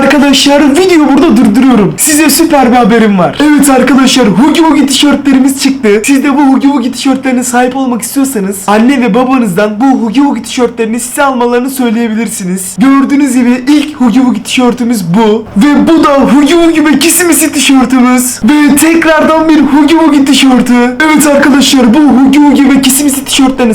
arkadaşlar videoyu burada durduruyorum. Size süper bir haberim var. Evet arkadaşlar Hugi Hugi tişörtlerimiz çıktı. Siz de bu Hugi Hugi tişörtlerine sahip olmak istiyorsanız anne ve babanızdan bu Hugi Hugi tişörtlerini size almalarını söyleyebilirsiniz. Gördüğünüz gibi ilk Hugi Hugi tişörtümüz bu. Ve bu da Hugi Hugi ve Kisimisi tişörtümüz. Ve tekrardan bir Hugi Hugi tişörtü. Evet arkadaşlar bu Hugi Hugi ve Kisimisi tişörtlerine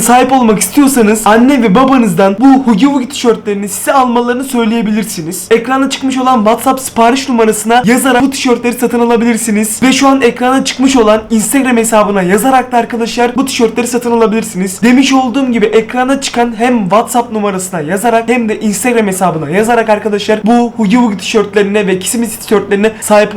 sahip olmak istiyorsanız anne ve babanızdan bu Hugi Hugi tişörtlerini size almalarını söyleyebilirsiniz. Ekrana çıkmış olan WhatsApp sipariş numarasına yazarak bu tişörtleri satın alabilirsiniz. Ve şu an ekrana çıkmış olan Instagram hesabına yazarak da arkadaşlar bu tişörtleri satın alabilirsiniz. Demiş olduğum gibi ekrana çıkan hem WhatsApp numarasına yazarak hem de Instagram hesabına yazarak arkadaşlar bu Hugi Hugi tişörtlerine ve Kisimisi tişörtlerine sahip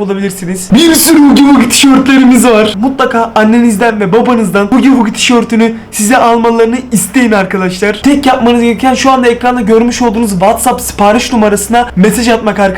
olabilirsiniz. Bir sürü Hugi Hugi tişörtlerimiz var. Mutlaka annenizden ve babanızdan Hugi Hugi tişörtünü size almalarını isteyin arkadaşlar. Tek yapmanız gereken şu anda ekranda görmüş olduğunuz WhatsApp sipariş numarasına mesaj atmak arkadaşlar.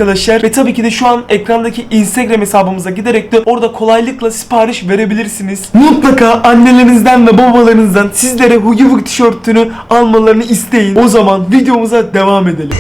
Ve tabii ki de şu an ekrandaki Instagram hesabımıza giderek de orada kolaylıkla sipariş verebilirsiniz. Mutlaka annelerinizden ve babalarınızdan sizlere Hugi Hugi tişörtünü almalarını isteyin. O zaman videomuza devam edelim.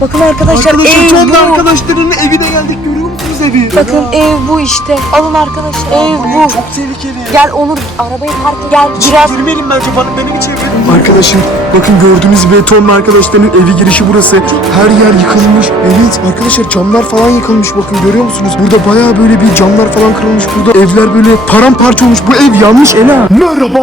Bakın arkadaşlar, ev Tom bu. ve arkadaşlarının evine geldik görüyor musunuz evi? Bakın ev bu işte. Alın arkadaşlar. Ev bu. Çok tehlikeli. Gel Onur arabayı park et. Gel biraz. Girmeyelim bence bana benim için. Arkadaşım bakın gördüğünüz gibi Tom ve arkadaşlarının evi girişi burası. Her yer yıkılmış. Evet arkadaşlar camlar falan yıkılmış bakın görüyor musunuz? Burada bayağı böyle bir camlar falan kırılmış. Burada evler böyle paramparça olmuş. Bu ev yanmış Ela. Merhaba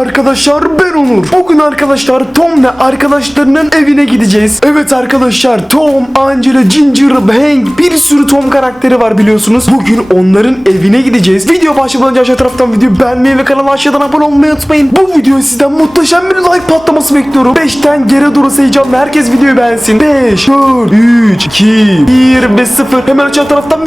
arkadaşlar ben Onur. Bugün arkadaşlar Tom ve arkadaşlarının evine gideceğiz. Evet arkadaşlar Tom, Angela, Ginger, Hank bir sürü Tom karakteri var biliyorsunuz. Bugün onların evine gideceğiz. Video başlamadan önce aşağı taraftan videoyu beğenmeyi ve kanala aşağıdan abone olmayı unutmayın. Bu videoyu sizden muhteşem bir like patlaması bekliyorum. 5'ten geri doğru sayacağım herkes videoyu beğensin. 5, 4, 3, 2, 1 ve 0. Hemen aşağı taraftan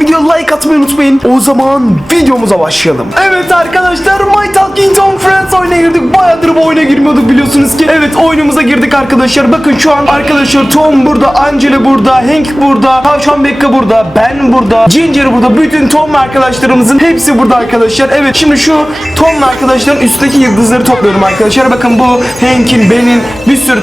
video like atmayı unutmayın. O zaman videomuza başlayalım. Evet arkadaşlar My Talking Tom Friends oyuna girdik. Bayağıdır bu oyuna girmiyorduk biliyorsunuz ki. Evet oyunumuza girdik arkadaşlar. Bakın şu an arkadaşlar Tom burada, Angela burada, Hank burada, Tavşan Bekka burada, ben burada, Ginger burada. Bütün Tom arkadaşlarımızın hepsi burada arkadaşlar. Evet şimdi şu Tom arkadaşların üstteki yıldızları topluyorum arkadaşlar. Bakın bu Hank'in, benim, bir sürü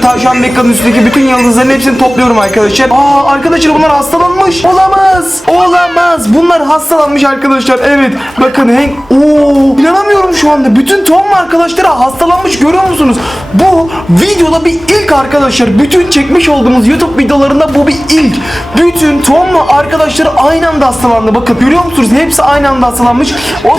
Tavşan Bekka'nın üstteki bütün yıldızların hepsini topluyorum arkadaşlar. Aa arkadaşlar bunlar hastalanmış. Olamaz. Olamaz. Bunlar hastalanmış arkadaşlar. Evet. Bakın Hank. Oo inanamıyorum şu anda. Bütün Tom arkadaşları hastalanmış görüyor musunuz? Bu videoda bir ilk arkadaşlar. Bütün çekmiş olduğumuz YouTube videolarında bu bir ilk. Bütün Tom'la arkadaşları aynı anda hastalandı. Bakın görüyor musunuz? Hepsi aynı anda hastalanmış. O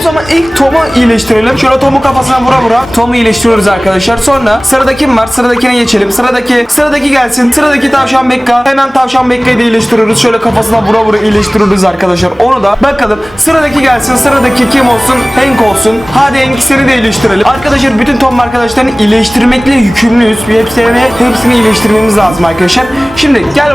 zaman ilk Tom'u iyileştirelim. Şöyle Tom'u kafasına vura vura. Tom'u iyileştiriyoruz arkadaşlar. Sonra sırada kim var? Sıradakine geçelim. Sıradaki sıradaki gelsin. Sıradaki tavşan Bekka. Hemen tavşan Bekka'yı da iyileştiriyoruz. Şöyle kafasına vura vura iyileştiriyoruz arkadaşlar. Onu da bakalım. Sıradaki gelsin. Sıradaki kim olsun? Hank olsun. Hadi Hank seni de iyileştirelim. Arkadaşlar bütün Tom arkadaşlarını iyileştirmekle yükümlüyüz. Hepsini, hepsini iyileştirmemiz lazım arkadaşlar. Şimdi gel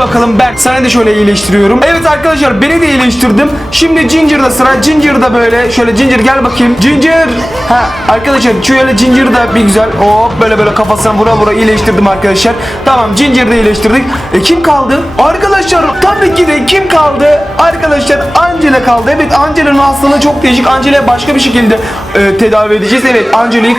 bakalım Berk sana da şöyle iyileştiriyorum. Evet arkadaşlar beni de iyileştirdim. Şimdi Ginger'da sıra. Ginger'da böyle. Şöyle Ginger gel bakayım. Ginger. Ha arkadaşlar şöyle Ginger'da bir güzel. Hop böyle böyle kafasına vura vura iyileştirdim arkadaşlar. Tamam Ginger'da iyileştirdik. E kim kaldı? Arkadaşlar tabii ki de kim kaldı? Arkadaşlar Angela kaldı. Evet Angela'nın hastalığı çok değişik. Angela'yı başka bir şekilde e, tedavi edeceğiz. Evet Angela'yı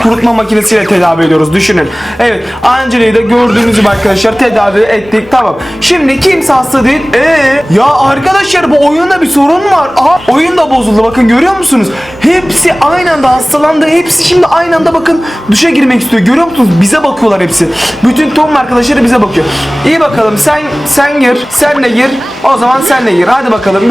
kurutma makinesiyle tedavi ediyoruz. Düşünün. Evet Angela'yı da gördüğünüz gibi arkadaşlar tedavi ettik. Tamam. Şimdi kimse hasta değil. Ee, ya arkadaşlar bu oyunda bir sorun var. Aha oyun da bozuldu. Bakın görüyor musunuz? Hepsi aynı anda hastalandı. Hepsi şimdi aynı anda bakın duşa girmek istiyor. Görüyor musunuz? Bize bakıyorlar hepsi. Bütün Tom arkadaşları bize bakıyor. İyi bakalım sen sen gir. Sen de gir. O zaman sen de gir. Hadi bakalım.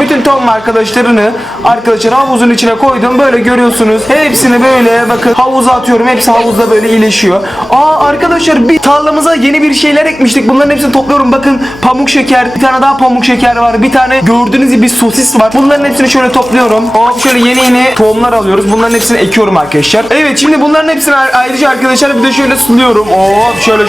Bütün Tom arkadaşlarını arkadaşlar havuzun içine koydum. Böyle görüyorsunuz. Hepsini böyle bakın havuza atıyorum. Hepsi havuzda böyle iyileşiyor. Aa arkadaşlar bir tarlamıza yeni bir şeyler ekmiştik. Bunların hepsini topluyorum. Bakın pamuk şeker. Bir tane daha pamuk şeker var. Bir tane gördüğünüz gibi sosis var. Bunların hepsini şöyle topluyorum. Hop şöyle yeni yeni tohumlar alıyoruz. Bunların hepsini ekiyorum arkadaşlar. Evet şimdi bunların hepsini ayrıca arkadaşlar bir de şöyle suluyorum. Hop şöyle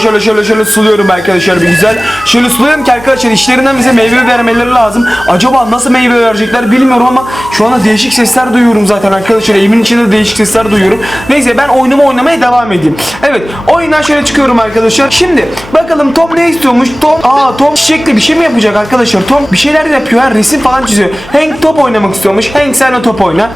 şöyle şöyle şöyle suluyorum arkadaşlar bir güzel. Şöyle suluyorum ki arkadaşlar işlerinden bize meyve vermeleri lazım. Acaba nasıl meyve verecekler bilmiyorum ama şu anda değişik sesler duyuyorum zaten arkadaşlar. Evimin içinde de değişik sesler duyuyorum. Neyse ben oyunumu oynamaya devam edeyim. Evet oyundan şöyle çıkıyorum arkadaşlar. Şimdi bakalım Tom ne istiyormuş? Tom aa Tom çiçekle bir şey mi yapacak arkadaşlar? Tom bir şeyler yapıyor. ha, resim falan çiziyor. Hank top oynamak istiyormuş. Hank sen de top oyna.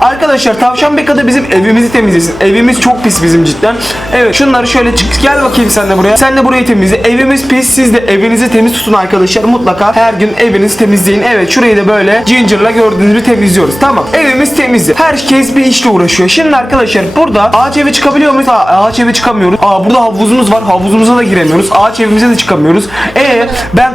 Arkadaşlar Tavşan Beka da bizim evimizi temizlesin. Evimiz çok pis bizim cidden. Evet şunları şöyle çık gel bakayım sen de buraya. Sen de burayı temizle. Evimiz pis. Siz de evinizi temiz tutun arkadaşlar. Mutlaka her gün evinizi temizleyin. Evet şurayı da böyle Ginger'la gördüğünüz gibi temizliyoruz. Tamam. Evimiz temizdi. Herkes bir işle uğraşıyor. Şimdi arkadaşlar burada ağaç eve çıkabiliyor muyuz? Aa, ağaç eve çıkamıyoruz. Aa burada havuzumuz var. Havuzumuza da giremiyoruz. Ağaç evimize de çıkamıyoruz. E ben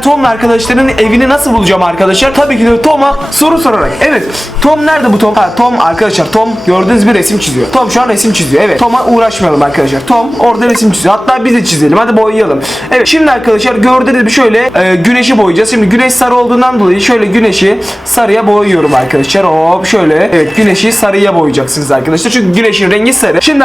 Tom'la arkadaşlarının evini nasıl bulacağım arkadaşlar? Tabii ki de Tom'a soru sorarak. Evet. Tom nerede bu Tom? Ha Tom arkadaşlar Tom gördüğünüz bir resim çiziyor. Tom şu an resim çiziyor. Evet. Tom'a uğraşmayalım arkadaşlar. Tom orada resim çiziyor. Hatta biz de çizelim. Hadi boyayalım. Evet. Şimdi arkadaşlar gördüğünüz gibi şöyle e, güneşi boyayacağız. Şimdi güneş sarı olduğundan dolayı şöyle güneşi sarıya boyuyorum arkadaşlar. Hop şöyle. Evet güneşi sarıya boyayacaksınız arkadaşlar. Çünkü güneşin rengi sarı. Şimdi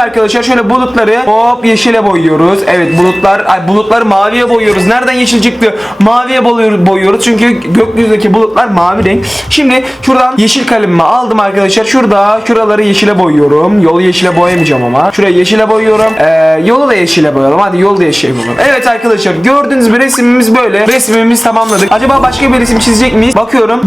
arkadaşlar şöyle bulutları hop yeşile boyuyoruz. Evet bulutlar ay bulutları maviye boyuyoruz. Nereden yeşil çıktı? Maviye boyuyoruz. Çünkü gökyüzündeki bulutlar mavi renk. Şimdi şuradan yeşil kalemimi aldım arkadaşlar. Şurada şuraları yeşile boyuyorum. Yolu yeşile boyamayacağım ama. Şurayı yeşile boyuyorum. Ee, yolu da yeşile boyayalım. Hadi yolu da yeşile boyayalım. Evet arkadaşlar gördüğünüz gibi resimimiz böyle. Resmimizi tamamladık. Acaba başka bir resim çizecek miyiz? Bakıyorum.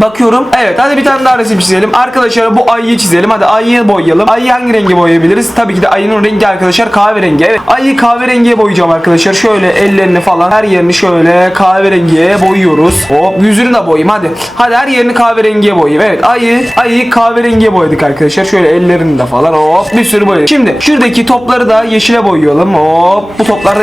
Bakıyorum. Evet hadi bir tane daha resim çizelim. Arkadaşlar bu ayıyı çizelim. Hadi ayıyı boyayalım. Ayıyı hangi rengi boyayabiliriz? Tabii ki de ayının rengi arkadaşlar kahverengi. Evet. Ayıyı kahverengiye boyayacağım arkadaşlar. Şöyle ellerini falan her yerini şöyle kahverengiye boyuyoruz. Hop yüzünü de boyayayım hadi. Hadi her yerini kahverengiye boyayayım. Evet ayı ayıyı kahverengiye boyadık arkadaşlar. Şöyle ellerini de falan hop bir sürü boyadık. Şimdi şuradaki topları da yeşile boyayalım. Hop bu toplar da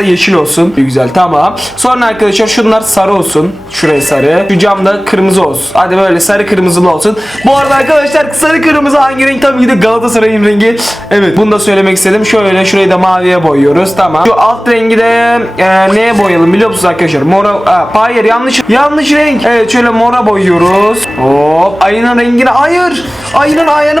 yeşil olsun. Güzel tamam. Sonra arkadaşlar şunlar sarı olsun. Şuraya sarı. Şu cam da kırmızı olsun. Hadi böyle sarı kırmızılı olsun. Bu arada arkadaşlar sarı kırmızı hangi renk? Tabii ki de Galatasaray'ın rengi. Evet bunu da söylemek istedim. Şöyle şurayı da maviye boyuyoruz. Tamam. Şu alt rengi de e, neye boyayalım biliyor musunuz arkadaşlar? Mora. Aa, hayır yanlış. Yanlış renk. Evet şöyle mora boyuyoruz. Hop. Ayının rengini. Hayır. Ayının ayağını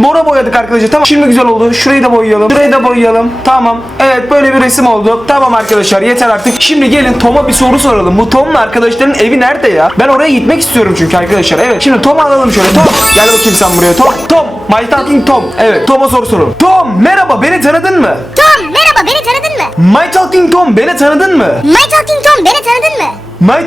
mora boyadık arkadaşlar. Tamam. Şimdi güzel oldu. Şurayı da boyayalım. Şurayı da boyayalım. Tamam. Evet böyle bir resim oldu. Tamam arkadaşlar yeter artık. Şimdi gelin Tom'a bir soru soralım. Bu Tom'la arkadaşların evi nerede ya? Ben oraya gitmek istiyorum çünkü arkadaşlar. Evet şimdi Tom'u alalım şöyle. Tom gel bakayım sen buraya. Tom. Tom. My talking Tom. Evet Tom'a soru soralım. Tom merhaba beni tanıdın mı? Tom merhaba beni tanıdın mı? My talking Tom beni tanıdın mı? My Talking Tom beni tanıdın mı? My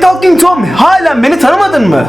talking Tom halen beni tanımadın mı?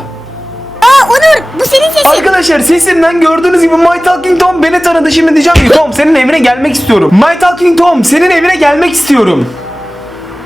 Aa Onur bu senin sesin. Arkadaşlar sesimden gördüğünüz gibi My Talking Tom beni tanıdı. Şimdi diyeceğim ki Tom senin evine gelmek istiyorum. My Talking Tom senin evine gelmek istiyorum.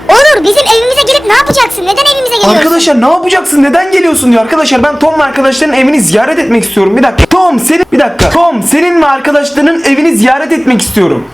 Onur bizim evimize gelip ne yapacaksın? Neden evimize geliyorsun? Arkadaşlar ne yapacaksın? Neden geliyorsun diyor. Arkadaşlar ben Tom'la arkadaşların evini ziyaret etmek istiyorum. Bir dakika. Tom senin bir dakika. Tom senin ve arkadaşlarının evini ziyaret etmek istiyorum.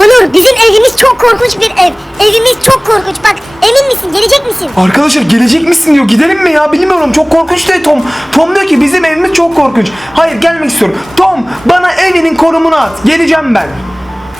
Onur bizim evimiz çok korkunç bir ev. Evimiz çok korkunç. Bak emin misin? Gelecek misin? Arkadaşlar gelecek misin diyor. Gidelim mi ya? Bilmiyorum. Çok korkunç diyor Tom. Tom diyor ki bizim evimiz çok korkunç. Hayır gelmek istiyorum. Tom bana evinin konumunu at. Geleceğim ben.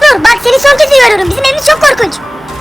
Onur bak seni son kez uyarıyorum. Bizim evimiz çok korkunç.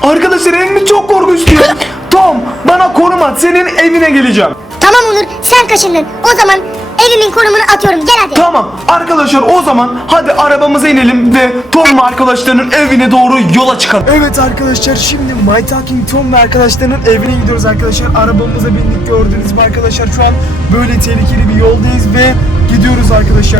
Arkadaşlar evimiz çok korkunç diyor. Tom bana konum at. Senin evine geleceğim. Tamam Onur sen kaşındın. O zaman evimin konumunu atıyorum. Gel hadi. Tamam arkadaşlar o zaman hadi arabamıza inelim ve Tom ve arkadaşlarının evine doğru yola çıkalım. Evet arkadaşlar şimdi My Talking Tom ve arkadaşlarının evine gidiyoruz arkadaşlar. Arabamıza bindik gördüğünüz gibi arkadaşlar şu an böyle tehlikeli bir yoldayız ve gidiyoruz arkadaşlar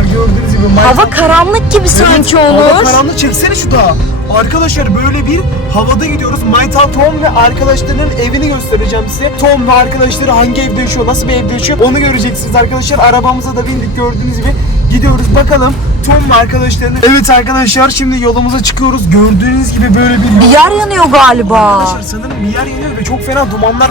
gördüğünüz gibi. My Hava karanlık gibi sanki Evet, Hava Onur. karanlık çeksene şu dağı. Arkadaşlar böyle bir havada gidiyoruz. Maytal Tom ve arkadaşlarının evini göstereceğim size. Tom ve arkadaşları hangi evde yaşıyor, nasıl bir evde yaşıyor onu göreceksiniz arkadaşlar. Arabamıza da bindik gördüğünüz gibi gidiyoruz bakalım. Tom ve arkadaşlarının... Evet arkadaşlar şimdi yolumuza çıkıyoruz. Gördüğünüz gibi böyle bir Bir yer yanıyor galiba. Arkadaşlar sanırım bir yer yanıyor ve çok fena dumanlar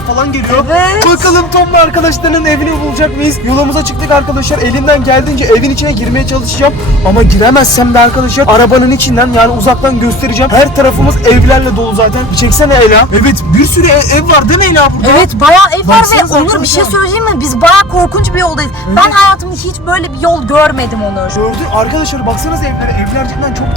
falan geliyor. Evet. Bakalım Tom ve arkadaşlarının evini bulacak mıyız? Yolumuza çıktık arkadaşlar. Elimden geldiğince evin içine girmeye çalışacağım. Ama giremezsem de arkadaşlar arabanın içinden yani uzaktan göstereceğim. Her tarafımız evlerle dolu zaten. Bir çeksene Ela. Evet bir sürü ev, ev var değil mi Ela burada? Evet bayağı ev var ve Onur bir şey söyleyeyim mi? Biz bayağı korkunç bir yoldayız. Ben hayatımda hiç böyle bir yol görmedim Onur. Gördün arkadaşlar baksanız evlere. Evler cidden çok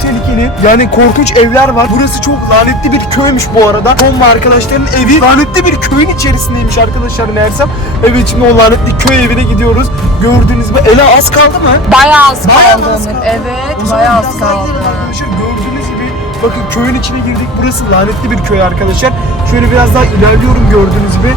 tehlikeli. Yani korkunç evler var. Burası çok lanetli bir köymüş bu arada. Tom ve arkadaşların evi lanetli bir köyün içerisindeymiş arkadaşlar meğersem. Evet şimdi o lanetli köy evine gidiyoruz. Gördüğünüz gibi Ela az kaldı mı? Bayağı az Bayağı kaldı az kaldı. Evet bayağı az kaldı. Arkadaşlar gördüğünüz gibi bakın köyün içine girdik. Burası lanetli bir köy arkadaşlar. Şöyle biraz daha ilerliyorum gördüğünüz gibi.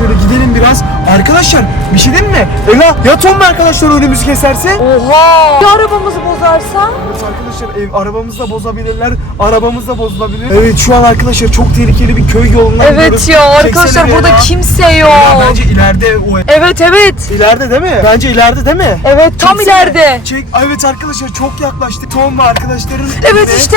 Şöyle gidelim biraz. Arkadaşlar bir şey diyeyim mi? Ela ya Tom mu arkadaşlar önümüzü keserse? Oha! Bir arabamızı bozarsa? Evet arkadaşlar ev arabamızı da bozabilirler. Arabamız da bozulabilir. Evet şu an arkadaşlar çok tehlikeli bir köy yolundan gidiyoruz. Evet ya Çeksene arkadaşlar bir burada Ela. kimse yok. bence ileride o ev. Evet evet. İleride değil mi? Bence ileride değil mi? Evet tam Çeksene. ileride. Çek. Evet arkadaşlar çok yaklaştık. Tom ve arkadaşların Evet evine. işte.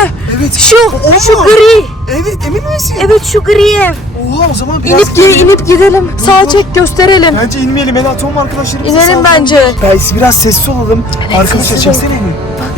Evet. Şu O mu? şu gri. Evet emin misin? Evet şu gri ev. Oha o zaman biraz... İnip gi- inip gidelim. Sağa çek gösterelim. Bence inmeyelim Ela Tom arkadaşlarımız. İnelim bence. Biz biraz sessiz olalım. Arkadaşlar sessiz çeksene mi?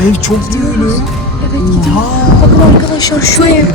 Ev çok öyle. Evet gidelim. Bakın arkadaşlar şu ev. Ev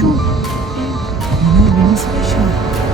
şu.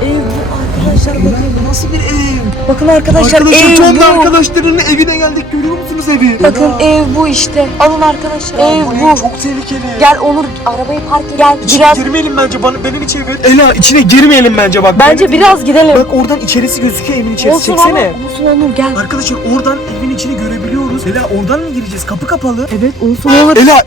Ev bu arkadaşlar bakın. Nasıl bir ev? Bakın arkadaşlar, Arkadaşlar ev Tom bu. ve arkadaşlarının evine geldik. Görüyor musunuz evi? Bakın Ela, ev bu işte. Alın arkadaşlar. ev bu bu. ev çok tehlikeli. Gel Onur arabayı park et. Gel İçine biraz. girmeyelim bence bana benim için evet. Ela içine girmeyelim bence bak. Bence Beni- biraz gidelim. Bak oradan içerisi gözüküyor evin içerisi. olsun Çeksene. Onur. Olsun Onur gel. Arkadaşlar oradan evin içini görebiliyoruz. Ela oradan mı gireceğiz? Kapı kapalı. Evet olsun Onur. Ela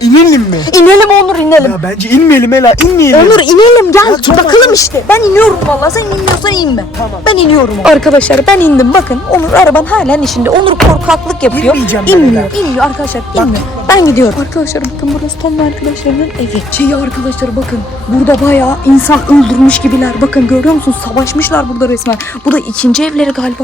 inelim mi? İnelim Onur inelim. Ya bence inmeyelim Ela inmeyelim. Onur inelim gel. Ya tamam. Bakalım işte. Ben iniyorum vallahi. Sen inmiyorsan inme. Tamam. Ben iniyorum. Arkadaşlar ben indim. Bakın Onur araban halen içinde. Onur korkaklık yapıyor. İnmeyeceğim ben İnmiyor. İnmiyor arkadaşlar. İnmiyor. Ben gidiyorum. Arkadaşlar bakın burası Tom ve arkadaşlarının evi. Şeyi arkadaşlar bakın. Burada bayağı insan öldürmüş gibiler. Bakın görüyor musunuz? Savaşmışlar burada resmen. Burada ikinci evleri galiba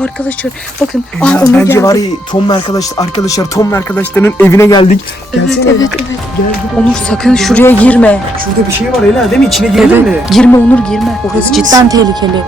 arkadaşlar. Bakın. Ya Onur bence geldi. var ya Tom ve arkadaşlar Tom ve arkadaşlarının evine geldik. Evet Gelsene. evet evet. Gel, gel. Onur sakın şuraya girme. Şurada bir şey var Ela değil mi? İçine girelim Evet. mi? Girme Onur girme. Orası cidden tehlikeli.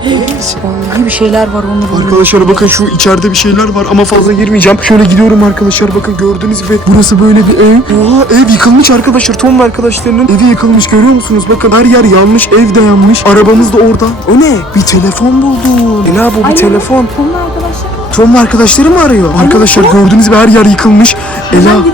Vallahi bir şeyler var Onur. Arkadaşlar bakın şu içeride bir şeyler var ama fazla girmeyeceğim. Şöyle gidiyorum arkadaşlar bakın gördüğünüz gibi burası böyle bir ev. Oha ev yıkılmış arkadaşlar. Tom ve arkadaşlarının evi yıkılmış görüyor musunuz? Bakın her yer yanmış, ev de yanmış. Arabamız da orada. O ne? Bir telefon buldum. Ela bu bir Alo. telefon. Onur arkadaşlar. Tom ve arkadaşları mı arıyor? Arkadaşlar gördüğünüz gibi her yer yıkılmış. Ela Gidin mi?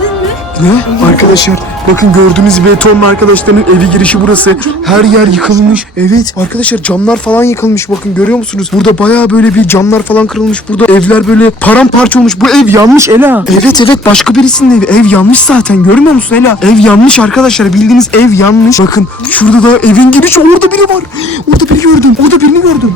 ne? Arkadaşlar bakın gördüğünüz ve arkadaşlarının evi girişi burası. Her yer yıkılmış. Evet arkadaşlar camlar falan yıkılmış bakın görüyor musunuz? Burada bayağı böyle bir camlar falan kırılmış. Burada evler böyle paramparça olmuş. Bu ev yanmış Ela. Evet evet başka birisinin evi. Ev yanmış zaten görmüyor musun Ela? Ev yanmış arkadaşlar bildiğiniz ev yanmış. Bakın şurada da evin girişi orada biri var. Orada biri gördüm. Orada birini gördüm.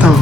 Tamam.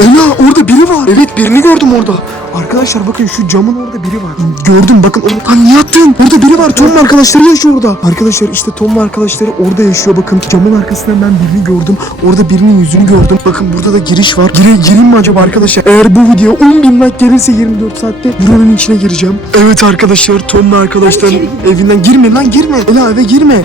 Ela orada biri var. Evet birini gördüm orada. Arkadaşlar bakın şu camın orada biri var. Gördüm bakın orada. Lan niye attın? Orada biri var. Tom arkadaşları yaşıyor orada. Arkadaşlar işte Tom arkadaşları orada yaşıyor. Bakın camın arkasından ben birini gördüm. Orada birinin yüzünü gördüm. Bakın burada da giriş var. Gire, gireyim mi acaba arkadaşlar? Eğer bu video 10 bin like gelirse 24 saatte buranın içine gireceğim. Evet arkadaşlar Tom arkadaşların evinden girme lan girme. Ela eve girme.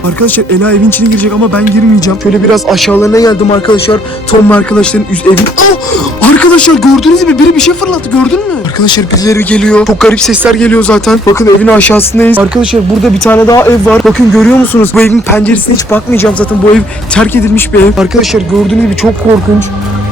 Arkadaşlar Ela evin içine girecek ama ben girmeyeceğim. Şöyle biraz aşağılarına geldim arkadaşlar. Tom arkadaşların üst evin. Aa! Arkadaşlar gördüğünüz gibi biri bir şey fırlattı gördün mü? Arkadaşlar birileri geliyor. Çok garip sesler geliyor zaten. Bakın evin aşağısındayız. Arkadaşlar burada bir tane daha ev var. Bakın görüyor musunuz? Bu evin penceresine hiç bakmayacağım zaten. Bu ev terk edilmiş bir ev. Arkadaşlar gördüğünüz gibi çok korkunç.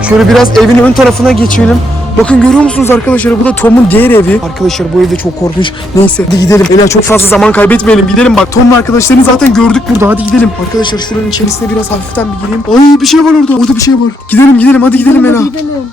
Şöyle biraz evin ön tarafına geçelim. Bakın görüyor musunuz arkadaşlar bu da Tom'un diğer evi. Arkadaşlar bu evde çok korkunç. Neyse hadi gidelim. Ela çok fazla zaman kaybetmeyelim. Gidelim bak Tom'un arkadaşlarını zaten gördük burada. Hadi gidelim. Arkadaşlar şuranın içerisine biraz hafiften bir gireyim. Ay bir şey var orada. Orada bir şey var. Gidelim gidelim hadi gidelim Ela.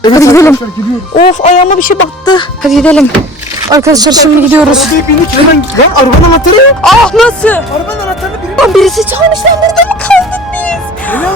Evet Hadi gidelim. gidiyoruz. Of ayağıma bir şey battı. Hadi gidelim. Arkadaşlar şimdi gidiyoruz. Arabaya bindik hemen lan arabanın anahtarı yok. Ah nasıl? Arabanın anahtarını biri mi? Lan birisi çalmış lan burada mı kaldık biz? Ela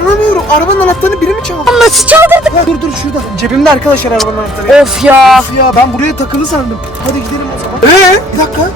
inanamıyorum. Arabanın anahtarını biri mi çaldı? Lan nasıl çaldırdık? Ya dur dur şurada. Cebimde arkadaşlar arabanın anahtarı. Of ya. Of ya ben buraya takılı sandım. Hadi gidelim o zaman. Ee? Bir dakika.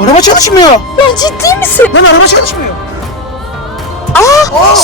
Araba çalışmıyor. Lan ciddi misin? Lan araba çalışmıyor.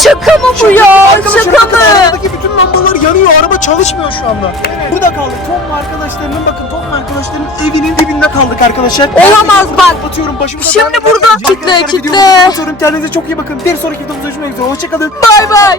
Şaka mı bu ya? Şaka mı? arabadaki bütün lambalar yanıyor. Araba çalışmıyor şu anda. Burada kaldık. Tom arkadaşlarının bakın Tom arkadaşlarının evinin dibinde kaldık arkadaşlar. Olamaz Ben bak. Kapatıyorum başımıza. Şimdi burada. Kitle, kitle. kapatıyorum. Kendinize çok iyi bakın. Bir sonraki videomuzda görüşmek üzere. Hoşçakalın. Bay bay.